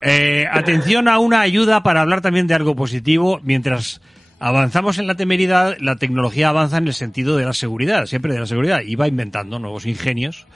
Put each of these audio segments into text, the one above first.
Eh, atención a una ayuda para hablar también de algo positivo. Mientras avanzamos en la temeridad, la tecnología avanza en el sentido de la seguridad, siempre de la seguridad, y va inventando nuevos ingenios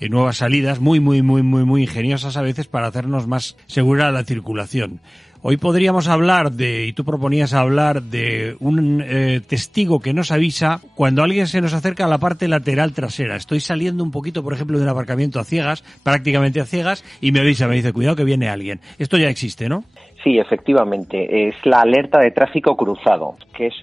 y nuevas salidas muy, muy, muy, muy, muy ingeniosas a veces para hacernos más segura la circulación. Hoy podríamos hablar de, y tú proponías hablar de un eh, testigo que nos avisa cuando alguien se nos acerca a la parte lateral trasera. Estoy saliendo un poquito, por ejemplo, de un aparcamiento a ciegas, prácticamente a ciegas, y me avisa, me dice, cuidado que viene alguien. Esto ya existe, ¿no? Sí, efectivamente. Es la alerta de tráfico cruzado, que es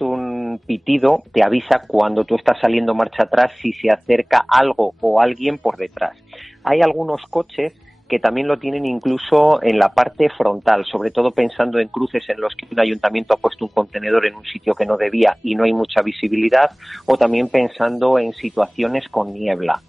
un pitido, te avisa cuando tú estás saliendo marcha atrás si se acerca algo o alguien por detrás. Hay algunos coches que también lo tienen incluso en la parte frontal, sobre todo pensando en cruces en los que un ayuntamiento ha puesto un contenedor en un sitio que no debía y no hay mucha visibilidad, o también pensando en situaciones con niebla.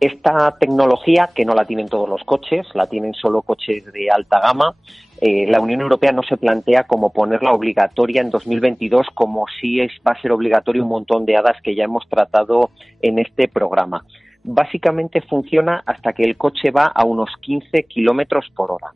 Esta tecnología, que no la tienen todos los coches, la tienen solo coches de alta gama, eh, la Unión Europea no se plantea como ponerla obligatoria en 2022, como si es, va a ser obligatorio un montón de hadas que ya hemos tratado en este programa básicamente funciona hasta que el coche va a unos 15 kilómetros por hora.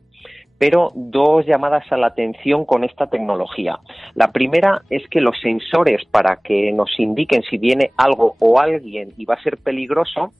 Pero dos llamadas a la atención con esta tecnología. La primera es que los sensores para que nos indiquen si viene algo o alguien y va a ser peligroso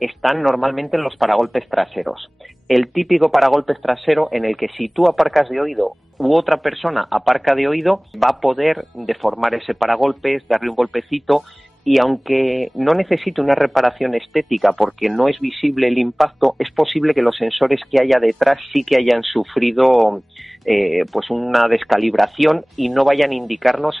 están normalmente en los paragolpes traseros. El típico paragolpes trasero en el que si tú aparcas de oído u otra persona aparca de oído, va a poder deformar ese paragolpes, darle un golpecito y aunque no necesite una reparación estética porque no es visible el impacto, es posible que los sensores que haya detrás sí que hayan sufrido eh, pues una descalibración y no vayan a indicarnos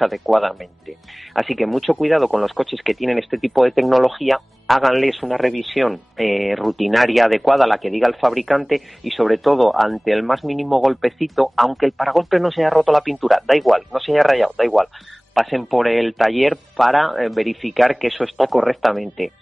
adecuadamente. Así que mucho cuidado con los coches que tienen este tipo de tecnología, háganles una revisión eh, rutinaria adecuada, la que diga el fabricante y sobre todo ante el más mínimo golpecito, aunque el paragolpe no se haya roto la pintura, da igual, no se haya rayado, da igual, pasen por el taller para eh, verificar que eso está correctamente.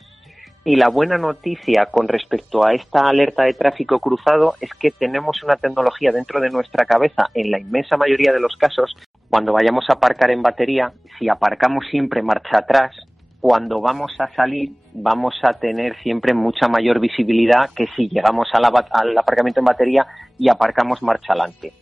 Y la buena noticia con respecto a esta alerta de tráfico cruzado es que tenemos una tecnología dentro de nuestra cabeza, en la inmensa mayoría de los casos, cuando vayamos a aparcar en batería, si aparcamos siempre marcha atrás, cuando vamos a salir vamos a tener siempre mucha mayor visibilidad que si llegamos al aparcamiento en batería y aparcamos marcha adelante.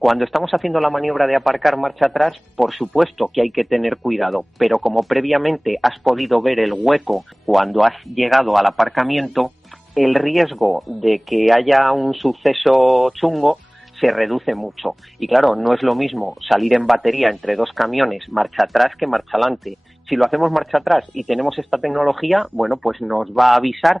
Cuando estamos haciendo la maniobra de aparcar marcha atrás, por supuesto que hay que tener cuidado, pero como previamente has podido ver el hueco cuando has llegado al aparcamiento, el riesgo de que haya un suceso chungo se reduce mucho. Y claro, no es lo mismo salir en batería entre dos camiones, marcha atrás que marcha adelante. Si lo hacemos marcha atrás y tenemos esta tecnología, bueno, pues nos va a avisar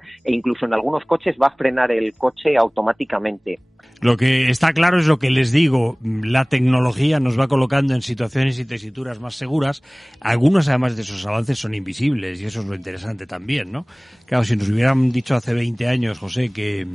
e incluso en algunos coches va a frenar el coche automáticamente. Lo que está claro es lo que les digo, la tecnología nos va colocando en situaciones y tesituras más seguras. Algunos además de esos avances son invisibles y eso es lo interesante también, ¿no? Claro, si nos hubieran dicho hace 20 años, José, que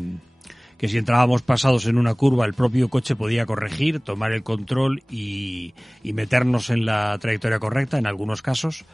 que si entrábamos pasados en una curva el propio coche podía corregir, tomar el control y, meternos en la trayectoria correcta en algunos casos.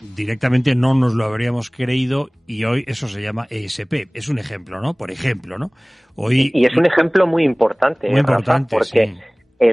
Directamente no nos lo habríamos creído y hoy eso se llama ESP. Es un ejemplo, ¿no? Por ejemplo, ¿no? Hoy, y es un ejemplo muy importante, muy importante porque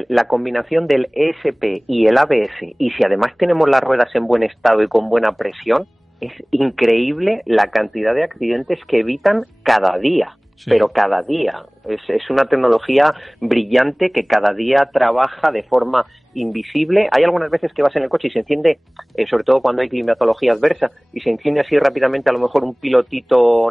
la combinación del ESP y el ABS y si además tenemos las ruedas en buen estado y con buena presión, es increíble la cantidad de accidentes que evitan cada día pero cada día. Es, es, una tecnología brillante que cada día trabaja de forma invisible. Hay algunas veces que vas en el coche y se enciende, eh, sobre todo cuando hay climatología adversa, y se enciende así rápidamente a lo mejor un pilotito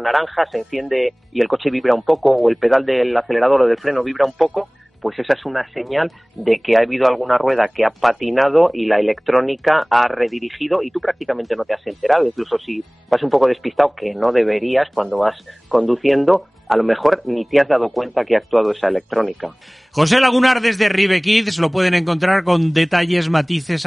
naranja, se enciende y el coche vibra un poco, o el pedal del acelerador o del freno vibra un poco, pues esa es una señal de que ha habido alguna rueda que ha patinado y la electrónica ha redirigido y tú prácticamente no te has enterado. Incluso si vas un poco despistado, que no deberías cuando vas conduciendo, a lo mejor ni te has dado cuenta que ha actuado esa electrónica. José Lagunar desde Rive Kids lo pueden encontrar con detalles, matices,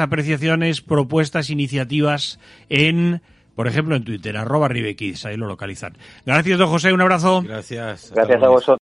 apreciaciones, propuestas, iniciativas en por ejemplo, en Twitter, arroba Ribekids, ahí lo localizan. Gracias, don José, un abrazo. Gracias. Gracias a vosotros.